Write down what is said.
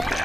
Yeah.